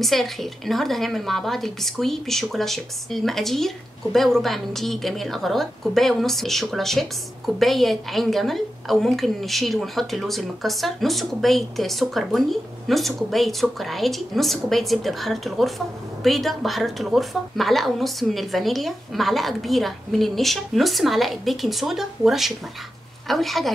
مساء الخير. النهارده هنعمل مع بعض البسكوي بال chocolate chips. المقادير كوباية وربع من دقيق جميع الأغراض كوباية ونص ال chocolate chips كوباية عين جمل أو ممكن نشيل ونحط اللوز المتكسر نص كوباية سكر بني نص كوباية سكر عادي نص كوباية زبدة بحرارة الغرفة بيضة بحرارة الغرفة معلقة ونص من الفانيليا معلقة كبيرة من النشا نص معلقة baking soda ورشة ملح. أول حاجة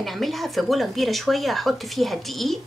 هنعملها في بولة كبيرة شوية هحط فيها الدقيق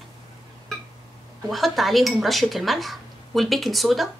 وأحط عليهم رشة الملح. وال baking soda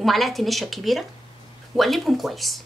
ومعلقة النشا الكبيرة واقلبهم كويس.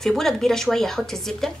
في بولة كبيرة شوية أحط الزبدة.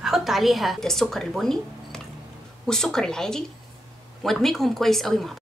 أحط عليها السكر البني والسكر العادي وادمجهم كويس قوي مع بعض.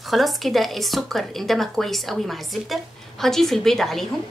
خلاص كده السكر اندمج كويس قوي مع الزبدة. هضيف البيض عليهم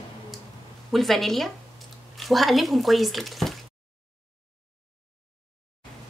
والفانيليا وهقلبهم كويس جدا.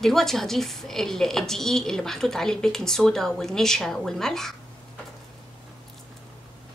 دلوقتي هضيف الدقيق اللي محطوط عليه ال baking soda والنشا والملح.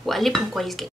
واقلبهم كويس جدا.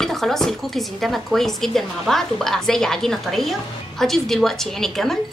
كده خلاص الكوكيز اندمج كويس جدا مع بعض وبقى زي عجينة طرية. هضيف دلوقتي عين الجمل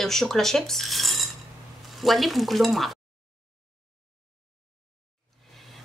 وال chocolate chips واقلبهم كلهم مع بعض.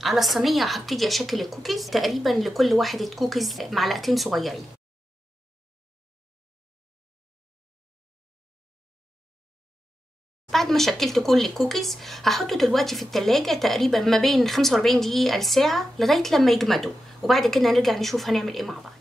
على الصينية هبتدي أشكل الكوكيز تقريبا لكل واحدة كوكيز معلقتين صغيرين. بعد ما شكلت كل الكوكيز هحطه دلوقتي في التلاجة تقريبا ما بين 45 دقيقة لساعة لغاية لما يجمدوا وبعد كده نرجع نشوف هنعمل إيه مع بعض.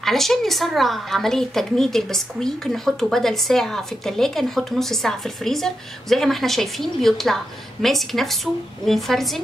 علشان نسرع عملية تجميد البسكويت نحطه بدل ساعة في التلاجة نحطه نص ساعة في الفريزر. زي ما إحنا شايفين بيطلع ماسك نفسه ومفرزن.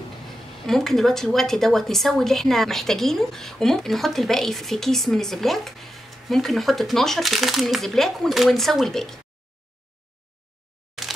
ممكن دلوقتي الوقت دوت نسوي اللي إحنا محتاجينه. وممكن نحط الباقي في كيس من ال Ziploc. ممكن نحط 12 في كيس من ال Ziploc ونسوي الباقي.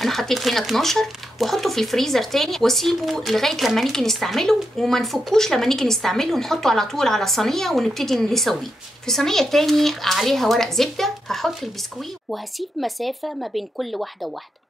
أنا حطيت هنا 12 واحطه في الفريزر تاني واسيبه لغاية لما نيجي نستعمله وما نفكوش لما نيجي نستعمله نحطه على طول على صينية ونبتدي نسويه. في صينية تاني عليها ورق زبدة هحط البسكويت وهسيب مسافة ما بين كل واحدة وواحدة.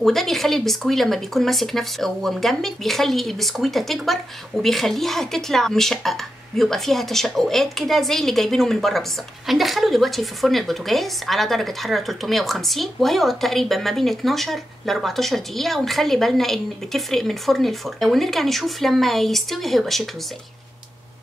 وده بيخلي البسكويت لما بيكون ماسك نفسه ومجمد بيخلي البسكويتة تكبر وبيخليها تطلع مشققة. بيبقى فيها تشققات كده زي اللي جايبينه من بره بالظبط. هندخله دلوقتي في فرن البوتاجاز على درجة حرارة 350 وهيقعد تقريبا ما بين 12 ل 14 دقيقة ونخلي بالنا إن بتفرق من فرن لفرن. ونرجع نشوف لما يستوي هيبقى شكله إزاي.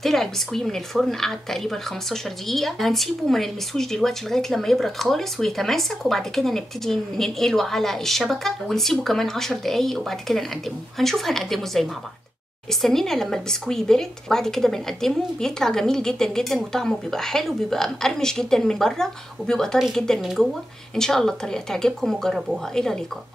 طلع البسكويت من الفرن قعد تقريبا 15 دقيقة. هنسيبه ما نلمسوش دلوقتي لغاية لما يبرد خالص ويتماسك وبعد كده نبتدي ننقله على الشبكة ونسيبه كمان 10 دقايق وبعد كده نقدمه. هنشوف هنقدمه إزاي مع بعض. استنينا لما البسكوي برد وبعد كده بنقدمه بيطلع جميل جدا جدا وطعمه بيبقى حلو بيبقى مقرمش جدا من بره وبيبقى طري جدا من جوه. إن شاء الله الطريقة تعجبكم وجربوها. إلى اللقاء.